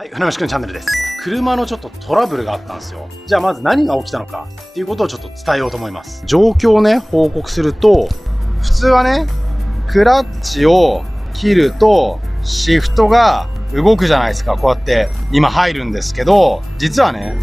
はい、船橋くんチャンネルです。車のちょっとトラブルがあったんですよ。じゃあまず何が起きたのかっていうことをちょっと伝えようと思います。状況をね、報告すると、普通はね、クラッチを切ると、シフトが動くじゃないですか。こうやって今入るんですけど、実はね、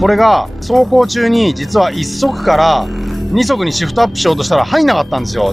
これが走行中に実は1速から2速にシフトアップしようとしたら入んなかったんですよ。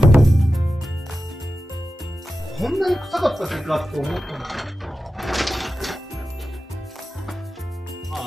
こんなに臭かったせいかって思ったんですよ。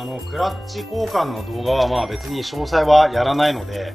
のクラッチ交換の動画はまあ別に詳細はやらないので、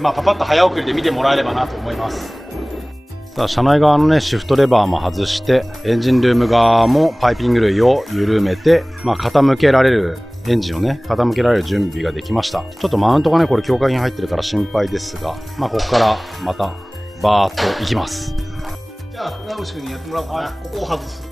まあ、パパッと早送りで見てもらえればなと思います。さあ車内側のねシフトレバーも外してエンジンルーム側もパイピング類を緩めて、まあ、傾けられるエンジンをね傾けられる準備ができました。ちょっとマウントがねこれ強化品入ってるから心配ですがまあここからまたバーッといきます。じゃあ、船越君にやってもらおうかな。ここを外す。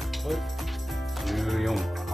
14か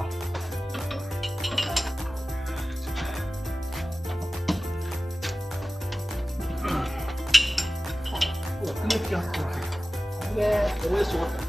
で、OS 終わった。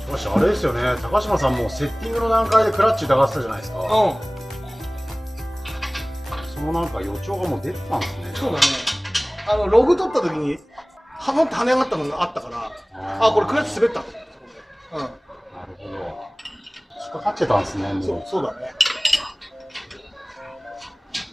しかしあれですよね高島さんもセッティングの段階でクラッチ疑ってたじゃないですかうそのなんか予兆がもう出てたんですねん。そうだね。あの、ログ取った時に、はまって跳ね上がったのがあったから、あ、これクラッチ滑ったと。うなるほど引っかかってたんですねん。そうも、そうだね。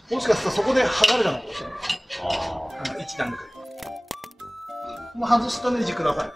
もしかしたらそこで剥がれたのかもしれない。うああの一段階。もう外したネジください。ー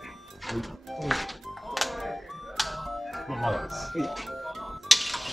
まあまだです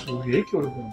すげえ強力なの。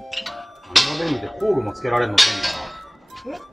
あんな便利で工具もつけられるの便利だな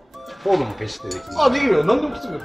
工具も消してできるあ、できるよ。何でもくっつくよ。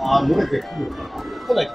あー、濡れてくるか来ない。な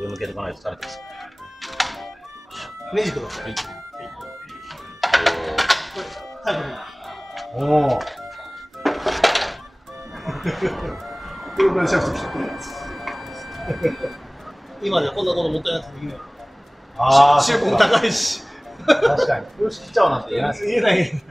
上向けとかないと疲れてますネジください。はい。おおってるやつ。今じゃこんなこともったいないやつできない。あシューコン高いし。確かによし切っちゃおうなんて言えない言えない。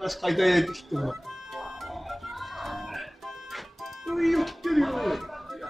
私解体で切ってもらった。ういよ、切ってるよ。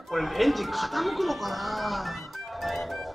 これエンジン傾くのかな？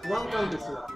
不安なんですよ。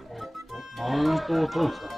マウントを取るんですか？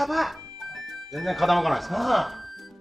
やばいよ。全然傾かないですか？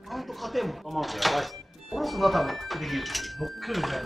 ちゃんと勝てんもん。傾くとやばいっすね下ろすな、多分できる。乗っけるみたいな。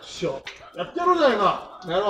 しゃ。やってやろうじゃないか。やろう。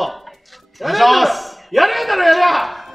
お願いしますやれんだろ、やりゃ。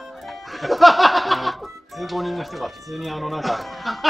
通行人の人が普通にあのなんか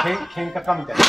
けん喧嘩かみたいな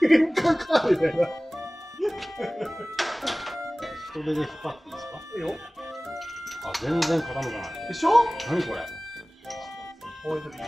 喧嘩かみたいな。人手で引っ張っていいですか？いいよ。あ全然傾かないでしょ？何これ？こういう時に、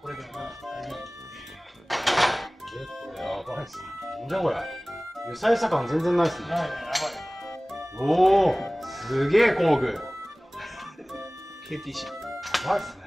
これでもなえこれやばいっすねなんじゃこれ油彩さ感全然ないっすねやばいね、おおすげえ工具ややばい。KTC。ばいっすね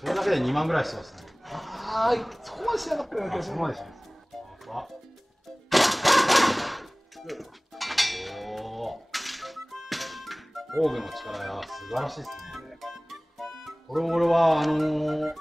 それだけで2万ぐらいしそうですねああ、そこまでしなかったような気がする。そこまでしないです工具の力や素晴らしいですねこれ俺はあのー、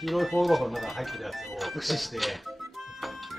黄色い工具箱の中に入ってるやつを駆使してい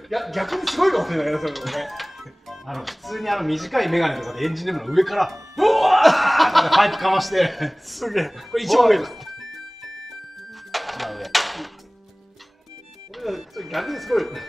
や、逆にすごいかもしれないね、それもね。あの普通にあの短いメガネとかでエンジンルームの上からうわーってパイプかましてすげえ。これ一番上です。一番上これ逆にすごいよね。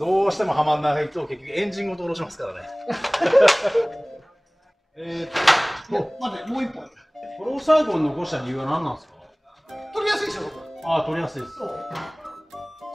どうしてもはまんないと結局エンジンごと下ろしますからね えー、っと待って、もう一本。これを最後に残した理由は何なんですか？取りやすいでしょ、ここ。ああ取りやすいですそう。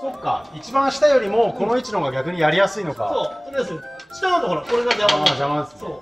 そっか一番下よりもこの位置の方が逆にやりやすいのか、そう、取りやすい。下だとほら、これが邪ああ魔な邪魔ですねそう。な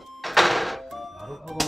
るほどな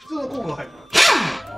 普通の工具が入る。あ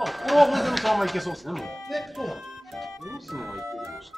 ーあこれは本当にそのままいけそうですねもうね、そうなの。下ろすのはいけるとして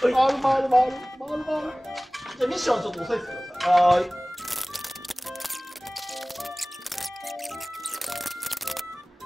回る回る回る回る回る。じゃあミッションちょっと押さえてください。はーい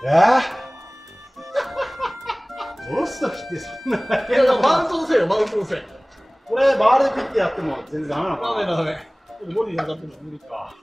えー、下ろすときってそんないや、マウント押せいよ、マウント押せい。これバールでピッてやっても全然ダメなのかなダメダメちょっとボディに当たってるの無理か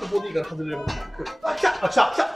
ほんのちょっとボディから外れればあ来たあ来た来た。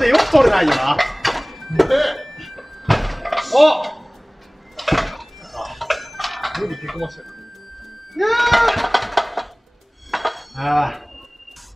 でよく取れないよな。おボディ結構ましたよ。あ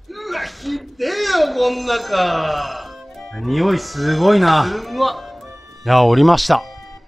うわひでえよこん中。あ匂いすごいな。すんわ。いや降りました。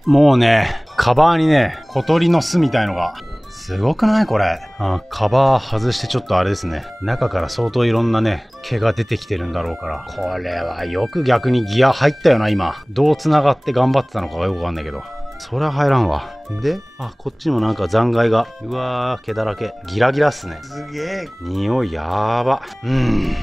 もうねカバーにね小鳥の巣みたいのが。すごくないこれ。あカバー外してちょっとあれですね。中から相当いろんなね毛が出てきてるんだろうから。これはよく逆にギア入ったよな今。どう繋がって頑張ってたのかがよくわかんないけど。そりゃ入らんわ。であこっちにもなんか残骸が。うわー毛だらけ。ギラギラっすね。すげえ。匂いやーば。うん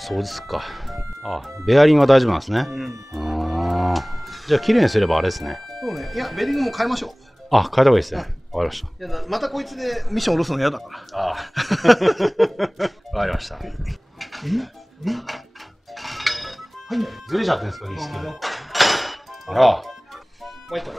掃除すっか。あベアリングは大丈夫なんですね。うん。あー。じゃあ綺麗にすればあれですね。そうね。いやベリングも変えましょう。あ変えた方がいいですね。わかりましいやだまたこいつでミッション下ろすの嫌だから。たあ わかりました。ずれちゃってんですかディスクああら。まあいいか。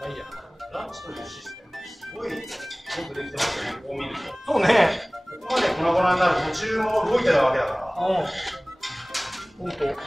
まあいいやランチというシステムすごいよくできてますよね。こう見ると。そうね。ここまで粉々になる途中も動いてたわけだかうん。本当らこ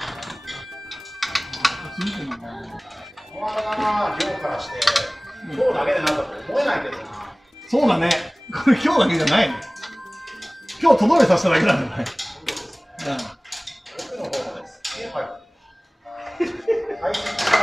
のな量からして今日だけでなんだと思えないけどなそうだねこれ今日だけじゃないね今日とどめさせただけなんじゃない奥の方まですえ入ってる排水しな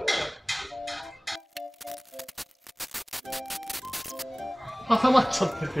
くてい挟まっちゃってて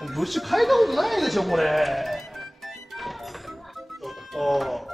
ブッシュ変えたことないでしょこれ。ちょっと。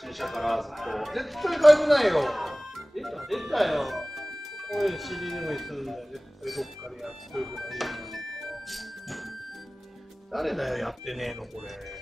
新車からずっと。絶対変えてないよ。出た出たよ。こういう CD にもするんだよ。絶対どっかでやっといた方がいい誰だよやってねえのこれ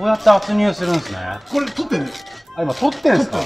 そうやって圧入するんですね。これ撮ってねあ今取ってんすか？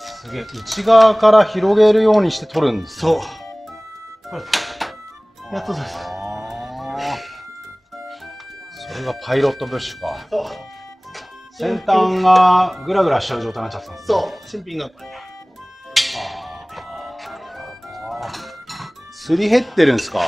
す。げえ内側から広げるようにして取るんですね。そう。これやっとですあー。それがパイロットブッシュか。そう。先端がグラグラしちゃう状態になっちゃったんですね。そう。新品が。これすり減ってるんですか？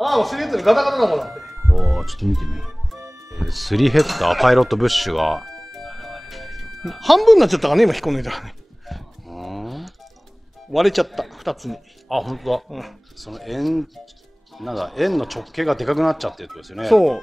ああもうスリートにガタガタなもんだっておおちょっと見てみよう。えーすり減ったパイロットブッシュが。半分になっちゃったからね今引っこ抜いたらね。割れちゃった二つに。あ本当だ。うん。その円なんだ円の直径がでかくなっちゃってるってことですよね。う、そう。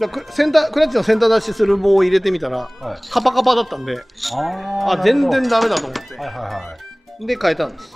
だセンタークラッチのセンター出しする棒を入れてみたらはい、カパカパだったんでああ全然ダメだと思って、はいはいはい。で変えたんです。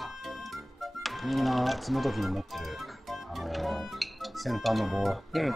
みんな積む時に持ってるあのー先端の棒。うん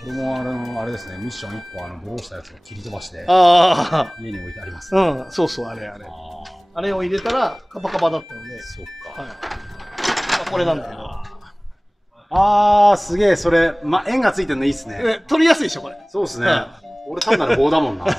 これもあのあれですねミッション1個あのブローしたやつを切り飛ばしてあ家に置いてあります、あうんそうそうあれあれ。ああれを入れたらカパカパだったので。ーそっか、はい、まあ、これなんだけど。あー。すげえそれ、ま、円がついてるのいいっすね。え取りやすいでしょこれ。そうですね、うん俺単なる棒だもんな。で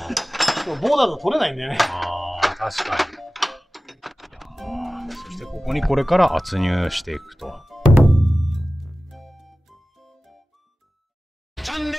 も棒だと取れないんだよね。あー確かに。いやーそしてここにこれから圧入していくと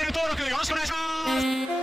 ル登録よろしくお願いします。